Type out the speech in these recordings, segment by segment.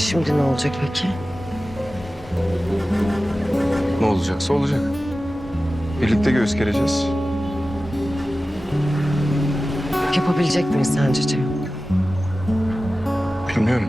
Şimdi ne olacak peki? Ne olacaksa olacak. Birlikte göğüs gereceğiz. Yapabilecek miyiz sence Cem? Bilmiyorum.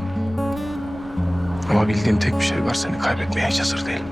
Ama bildiğim tek bir şey var. Seni kaybetmeye hiç hazır değilim.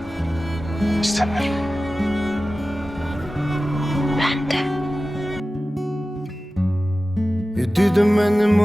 İstemiyorum. Ben de. You did the man in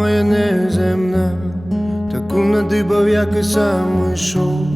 таку надибав, як і сам йшов.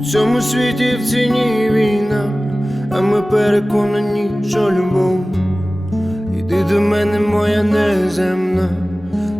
У цьому світі в ціні війна, а ми переконані, що любов. Іди до мене, моя неземна,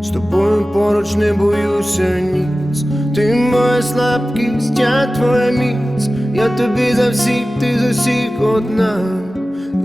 з тобою поруч не боюся ніц. Ти моя слабкість, я твоя міць, я тобі за всіх, ти за всіх одна.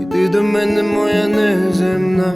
Іди до мене, моя неземна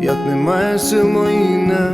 як немає сил моїна,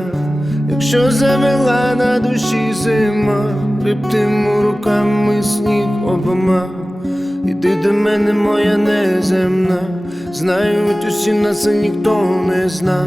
якщо завела на душі зима, Хребтиму руками сніг обома, іди до мене, моя неземна, знають усі нас, ніхто не зна,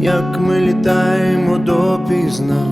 як ми літаємо допізна.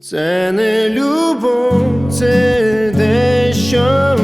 Це не любов, це дещо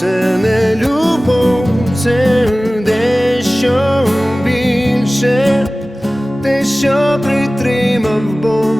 це не любов, це дещо більше, те, що притримав Бог,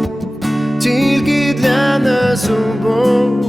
тільки для нас обох.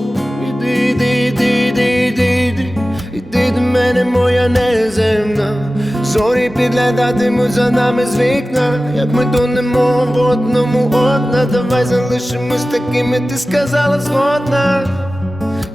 Іди, іди, іди, іди, іди, іди, іди до мене, моя неземна. Зорі підглядатимуть за нами з вікна, як ми тонемо в одному одна. Давай залишимось такими, ти сказала згодна.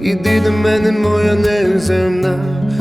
Іди до мене, моя неземна.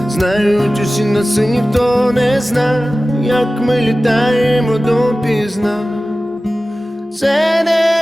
Знають усі нас, і ніхто не зна, як ми літаємо допізна. Це не